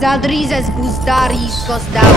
Zadrize z buzdarii i skozdał.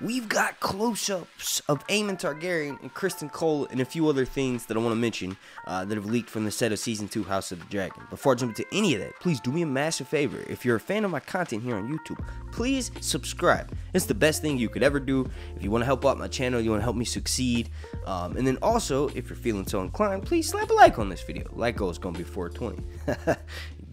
We've got close-ups of Aemond Targaryen and Criston Cole and a few other things that I want to mention uh, that have leaked from the set of Season 2 House of the Dragon. Before I jump into any of that, please do me a massive favor. If you're a fan of my content here on YouTube, please subscribe. It's the best thing you could ever do. If you want to help out my channel, you want to help me succeed. Um, and then also, if you're feeling so inclined, please slap a like on this video. Like goal is going to be 420.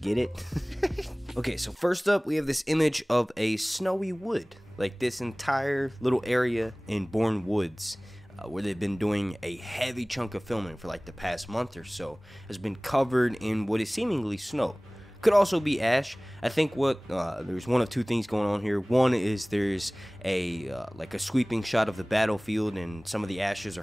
Get it? okay, so first up, we have this image of a snowy wood. Like this entire little area in Bourne Woods, uh, where they've been doing a heavy chunk of filming for like the past month or so, has been covered in what is seemingly snow. Could also be ash. I think what uh, there's one of two things going on here. One is there's a uh, like a sweeping shot of the battlefield, and some of the ashes are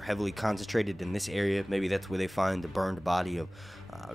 heavily concentrated in this area. Maybe that's where they find the burned body of uh,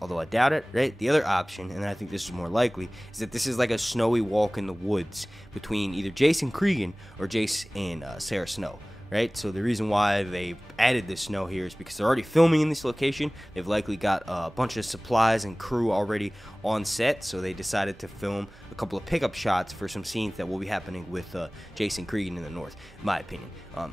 although I doubt it, right? The other option, and I think this is more likely, is that this is like a snowy walk in the woods between either Jace and Cregan or Jace and uh, Sara Snow, right? So the reason why they added this snow here is because they're already filming in this location. They've likely got a bunch of supplies and crew already on set, so they decided to film a couple of pickup shots for some scenes that will be happening with uh, Jace and Cregan in the north, in my opinion. Um,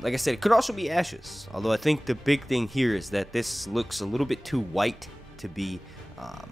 like I said, it could also be ashes, although I think the big thing here is that this looks a little bit too white to be, um,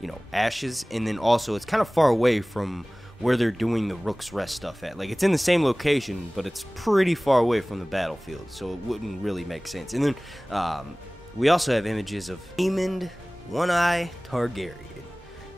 you know, ashes, and then also it's kind of far away from where they're doing the Rook's Rest stuff at. Like it's in the same location, but it's pretty far away from the battlefield, so it wouldn't really make sense. And then um, we also have images of Aemond One Eye Targaryen.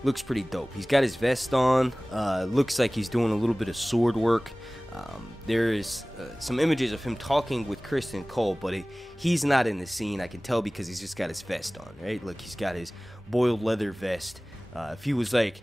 Looks pretty dope. He's got his vest on. Uh, looks like he's doing a little bit of sword work. Um, there's uh, some images of him talking with Criston Cole, but he, he's not in the scene. I can tell because he's just got his vest on, right? Look, he's got his boiled leather vest. Uh, if he was like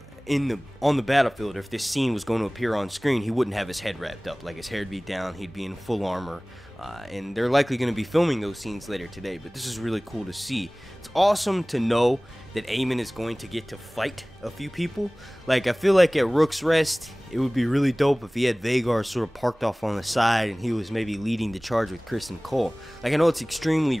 in the on the battlefield, if this scene was going to appear on screen, he wouldn't have his head wrapped up. Like his hair'd be down, he'd be in full armor. Uh, and they're likely going to be filming those scenes later today. But this is really cool to see. It's awesome to know that Aemond is going to get to fight a few people. Like I feel like at Rook's Rest, it would be really dope if he had Vhagar sort of parked off on the side and he was maybe leading the charge with Criston Cole. Like I know it's extremely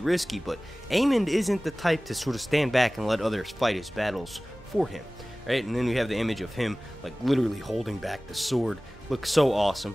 risky, but Aemond isn't the type to sort of stand back and let others fight his battles for him right? And then we have the image of him like literally holding back the sword. Looks so awesome.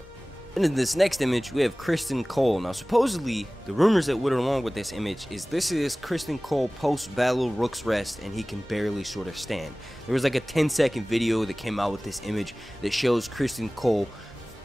And in this next image, we have Criston Cole. Now, supposedly, the rumors that went along with this image is this is Criston Cole post-battle Rook's Rest, and he can barely sort of stand. There was like a 10-second video that came out with this image that shows Criston Cole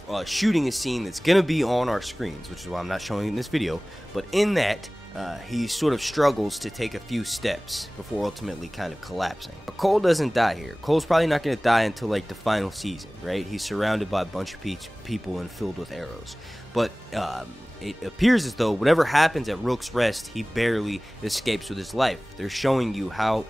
uh, shooting a scene that's going to be on our screens, which is why I'm not showing in this video. But in that, uh, he sort of struggles to take a few steps before ultimately kind of collapsing. But Cole doesn't die here. Cole's probably not going to die until like the final season, right? He's surrounded by a bunch of pe people and filled with arrows. But um, it appears as though whatever happens at Rook's Rest, he barely escapes with his life. They're showing you how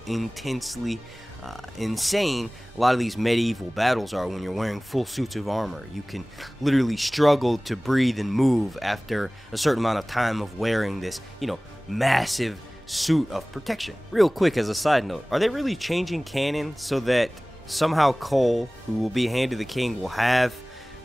intensely uh, insane a lot of these medieval battles are when you're wearing full suits of armor. You can literally struggle to breathe and move after a certain amount of time of wearing this, you know, massive suit of protection. Real quick as a side note, are they really changing canon so that somehow Cole, who will be Hand of the King, will have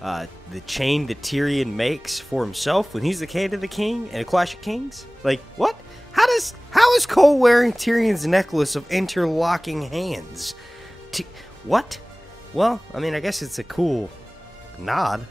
uh, the chain that Tyrion makes for himself when he's the Hand of the King in a Clash of Kings? Like, what? How does how is Cole wearing Tyrion's necklace of interlocking hands? T what? Well, I mean, I guess it's a cool nod.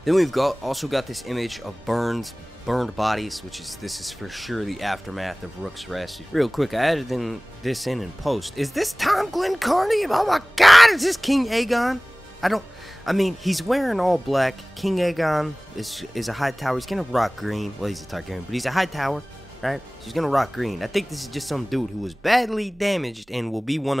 Then we've got also got this image of Burns burned bodies, which is this is for sure the aftermath of Rook's Rest. Real quick, I added in this in in post. Is this Tom Glynn-Carney? Oh my God, is this King Aegon? I don't. I mean, he's wearing all black. King Aegon is is a Hightower. He's gonna rock green. Well, he's a Targaryen, but he's a Hightower right? She's gonna rock green. I think this is just some dude who was badly damaged and will be one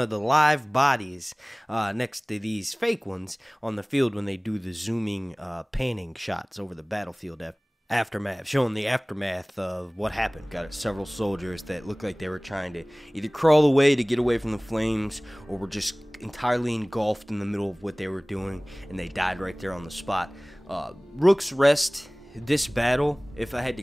of the live bodies uh, next to these fake ones on the field when they do the zooming, uh, panning shots over the battlefield aftermath, showing the aftermath of what happened. Got several soldiers that looked like they were trying to either crawl away to get away from the flames or were just entirely engulfed in the middle of what they were doing and they died right there on the spot. Uh, Rook's Rest this battle, if I had to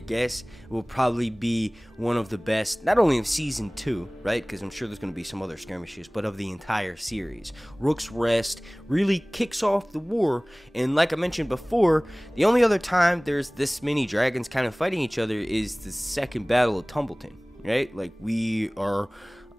guess, will probably be one of the best, not only of season two, right? Because I'm sure there's going to be some other skirmishes, but of the entire series. Rook's Rest really kicks off the war, and like I mentioned before, the only other time there's this many dragons kind of fighting each other is the second battle of Tumbleton, right? Like we are,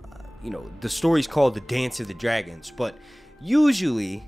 uh, you know, the story's called the Dance of the Dragons, but usually,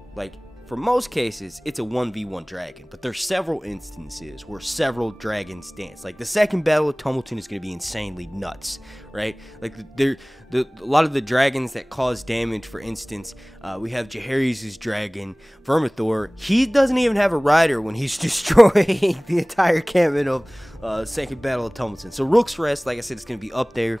like for most cases, it's a 1v1 dragon, but there's several instances where several dragons dance. Like the second battle of Tumbleton is going to be insanely nuts, right? Like there, the a lot of the dragons that cause damage. For instance, uh, we have Jaehaerys' dragon, Vermithor. He doesn't even have a rider when he's destroying the entire campment of uh, second battle of Tumbleton. So Rook's Rest, like I said, is going to be up there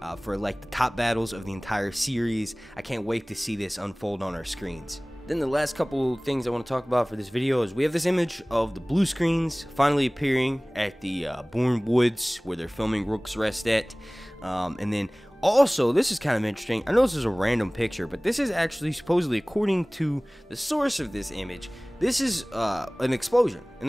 uh, for like the top battles of the entire series. I can't wait to see this unfold on our screens. Then the last couple things I want to talk about for this video is we have this image of the blue screens finally appearing at the uh, Bourne Woods where they're filming Rook's Rest at. Um, and then also, this is kind of interesting. I know this is a random picture, but this is actually supposedly, according to the source of this image, this is uh, an explosion. An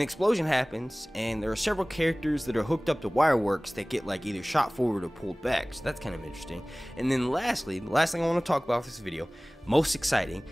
explosion happens, and there are several characters that are hooked up to wireworks that get like either shot forward or pulled back. So that's kind of interesting. And then lastly, the last thing I want to talk about this video, most exciting,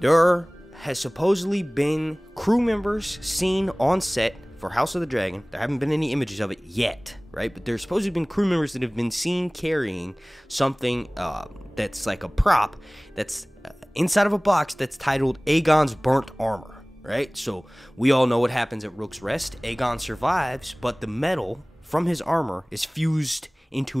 there has supposedly been crew members seen on set for House of the Dragon. There haven't been any images of it yet, right? But there's supposedly been crew members that have been seen carrying something uh, that's like a prop that's uh, inside of a box that's titled Aegon's Burnt Armor, right? So we all know what happens at Rook's Rest. Aegon survives, but the metal from his armor is fused into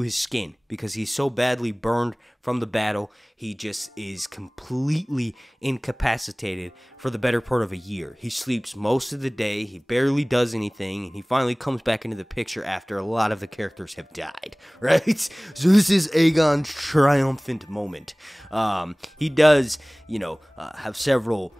his skin because he's so badly burned from the battle. He just is completely incapacitated for the better part of a year. He sleeps most of the day, he barely does anything, and he finally comes back into the picture after a lot of the characters have died, right? So this is Aegon's triumphant moment. Um, he does, you know, uh, have several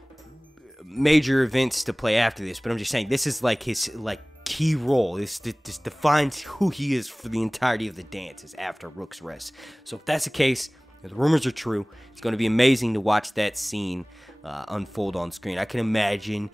major events to play after this, but I'm just saying this is like his like key role. This, this defines who he is for the entirety of the dance is after Rook's Rest. So if that's the case, the rumors are true. It's going to be amazing to watch that scene uh, unfold on screen. I can imagine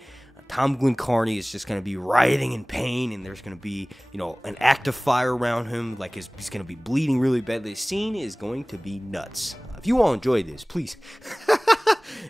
Tom Glynn-Carney is just going to be writhing in pain, and there's going to be, you know, an active fire around him, like his, he's going to be bleeding really badly. The scene is going to be nuts. If you all enjoyed this, please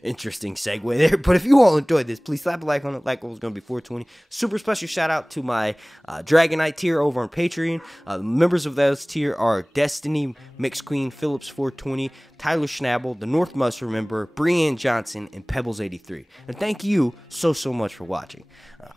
Interesting segue there. But if you all enjoyed this, please slap a like on it. Like was going to be 420. Super special shout out to my uh, Dragon Knight tier over on Patreon. Uh, members of those tier are Destiny, Mixed Queen, Phillips 420, Tyler Schnabel, the North Must Remember, Breanne Johnson, and Pebbles83. And thank you so, so much for watching. Uh,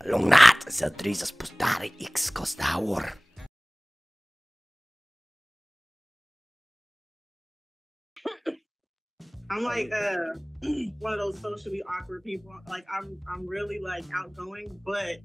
I'm like uh one of those socially awkward people. Like I'm I'm really like outgoing, but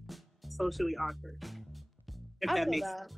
socially awkward. If I that feel makes that.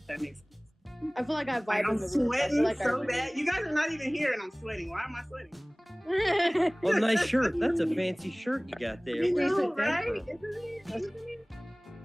if that makes sense. I feel like I vibe Like, I'm in room. I sweating like so bad. You guys are not even here, and I'm sweating. Why am I sweating? Well, nice shirt. That's a fancy shirt you got there. You know, right? Isn't it? Isn't it?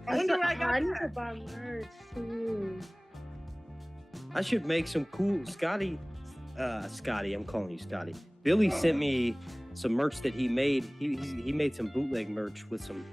I I, wonder where I got I need to buy merch too. I should make some cool Scotty. Uh, Scotty, I'm calling you Scotty. Billy sent me some merch that he made. He he, he made some bootleg merch with some.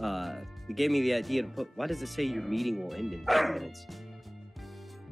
Uh, he gave me the idea to put. Why does it say your meeting will end in ten minutes?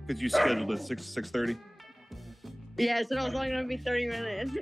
Because you scheduled it six six thirty. Yeah, so it was only gonna be 30 minutes.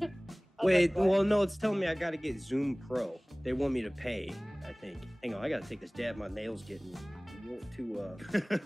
Wait, like, well, no, it's telling me I got to get Zoom Pro. They want me to pay. I think. Hang on, I got to take this dab. My nails getting too. Uh,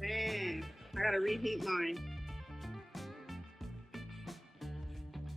Man, I gotta reheat mine.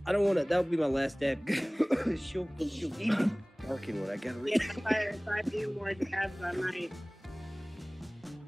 I don't want to. That would be my last dab. she'll she'll eat me. Barking when I got to Yeah, if I, if I do more dabs, I might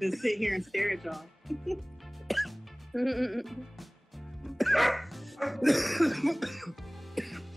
just sit here and stare at y'all.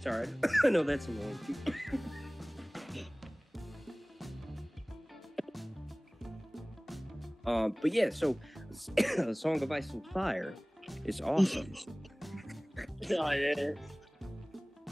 Sorry, I know that's annoying. um, but yeah, so the song of Ice and Fire is awesome. Oh, yeah.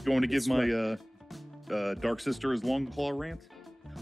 Want to give my uh, uh, Dark Sister his Longclaw rant?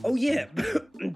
oh yeah,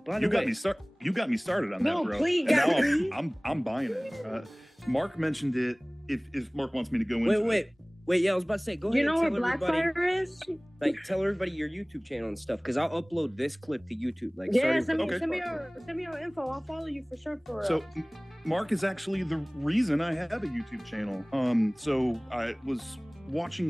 by the You got way, me start. You got me started on No, that, bro. please, and now please. I'm, I'm I'm buying it. Uh, Mark mentioned it. If if Mark wants me to go into wait, it. wait. Wait, yeah, I was about to say, go Do ahead you know where and tell everybody, Blackfyre is? like, tell everybody your YouTube channel and stuff, because I'll upload this clip to YouTube. Like, Yeah, send me, Okay. send me your send me your info. I'll follow you for sure. For So, M- Mark is actually the reason I have a YouTube channel. Um, so I was watching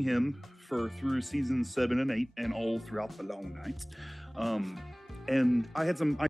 him for through season seven and eight, and all throughout the long nights. Um, and I had some